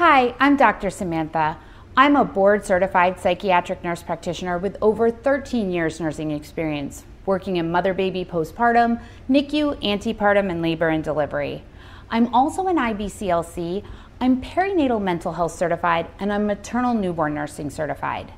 Hi, I'm Dr. Samantha. I'm a board certified psychiatric nurse practitioner with over 13 years nursing experience, working in mother baby postpartum, NICU, antepartum, and labor and delivery. I'm also an IBCLC, I'm perinatal mental health certified, and I'm maternal newborn nursing certified.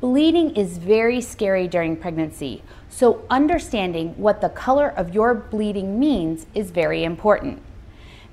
Bleeding is very scary during pregnancy, so understanding what the color of your bleeding means is very important.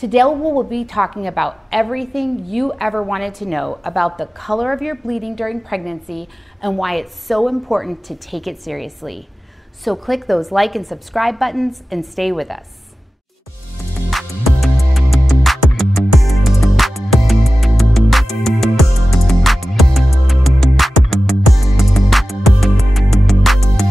Today we will be talking about everything you ever wanted to know about the color of your bleeding during pregnancy and why it's so important to take it seriously. So click those like and subscribe buttons and stay with us.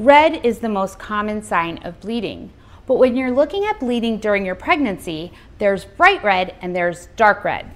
Red is the most common sign of bleeding. But when you're looking at bleeding during your pregnancy, there's bright red and there's dark red.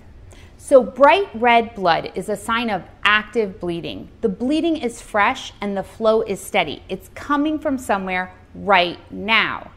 So, bright red blood is a sign of active bleeding. The bleeding is fresh and the flow is steady. It's coming from somewhere right now.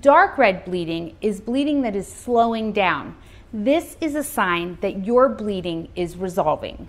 Dark red bleeding is bleeding that is slowing down. This is a sign that your bleeding is resolving.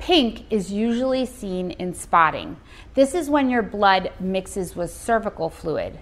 Pink is usually seen in spotting. This is when your blood mixes with cervical fluid.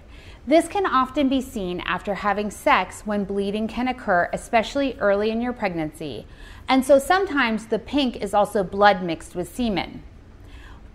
This can often be seen after having sex when bleeding can occur, especially early in your pregnancy. And so sometimes the pink is also blood mixed with semen.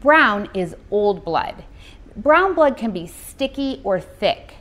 Brown is old blood. Brown blood can be sticky or thick.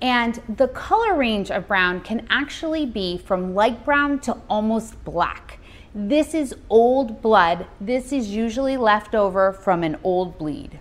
And the color range of brown can actually be from light brown to almost black. This is old blood. This is usually left over from an old bleed.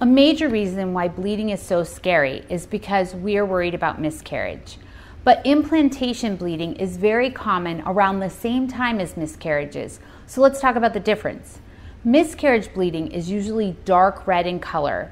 A major reason why bleeding is so scary is because we are worried about miscarriage. But implantation bleeding is very common around the same time as miscarriages. So let's talk about the difference. Miscarriage bleeding is usually dark red in color,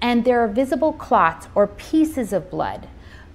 and there are visible clots or pieces of blood.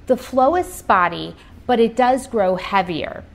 The flow is spotty, but it does grow heavier.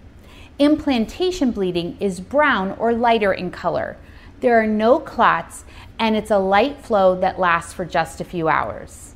Implantation bleeding is brown or lighter in color. There are no clots and it's a light flow that lasts for just a few hours.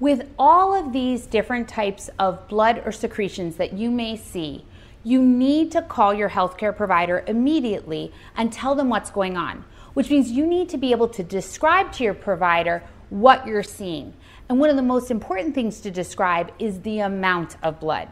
With all of these different types of blood or secretions that you may see, you need to call your healthcare provider immediately and tell them what's going on, which means you need to be able to describe to your provider what you're seeing. And one of the most important things to describe is the amount of blood.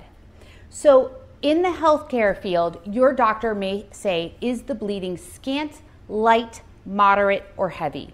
So in the healthcare field, your doctor may say, is the bleeding scant, light, moderate, or heavy?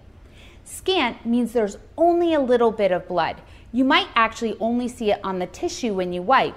Scant means there's only a little bit of blood. You might actually only see it on the tissue when you wipe,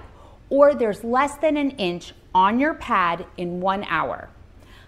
or there's less than an inch on your pad in one hour.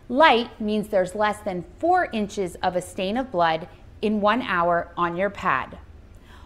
Light means there's less than four inches of a stain of blood in one hour on your pad.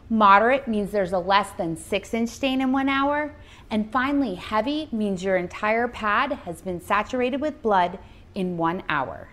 Moderate means there's a less than six inch stain in one hour. And finally, heavy means your entire pad has been saturated with blood in one hour.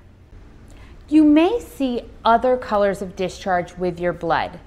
You may see other colors of discharge with your blood.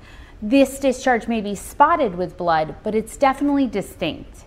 This discharge may be spotted with blood, but it's definitely distinct.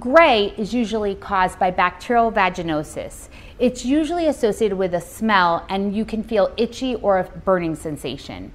Gray is usually caused by bacterial vaginosis. It's usually associated with a smell, and you can feel itchy or a burning sensation.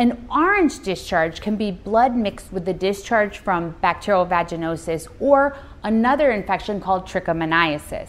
An orange discharge can be blood mixed with the discharge from bacterial vaginosis or another infection called trichomoniasis.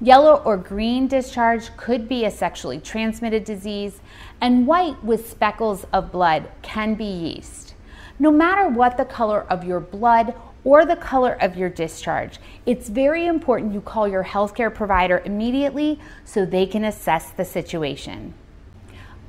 Yellow or green discharge could be a sexually transmitted disease, and white with speckles of blood can be yeast. No matter what the color of your blood or the color of your discharge, it's very important you call your healthcare provider immediately so they can assess the situation.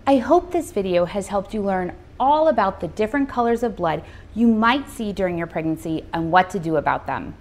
I hope this video has helped you learn all about the different colors of blood you might see during your pregnancy and what to do about them.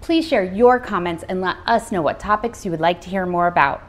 Please share your comments and let us know what topics you would like to hear more about.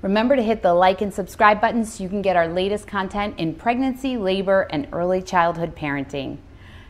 Remember to hit the like and subscribe button so you can get our latest content in pregnancy, labor, and early childhood parenting.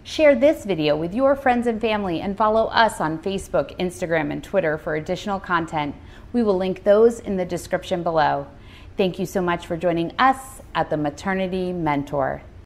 Share this video with your friends and family and follow us on Facebook, Instagram, and Twitter for additional content. We will link those in the description below. Thank you so much for joining us at the Maternity Mentor.